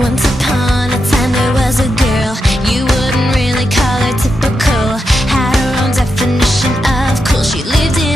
Once upon a time there was a girl. You wouldn't really call her typical. Had her own definition of cool. She lived in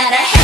that I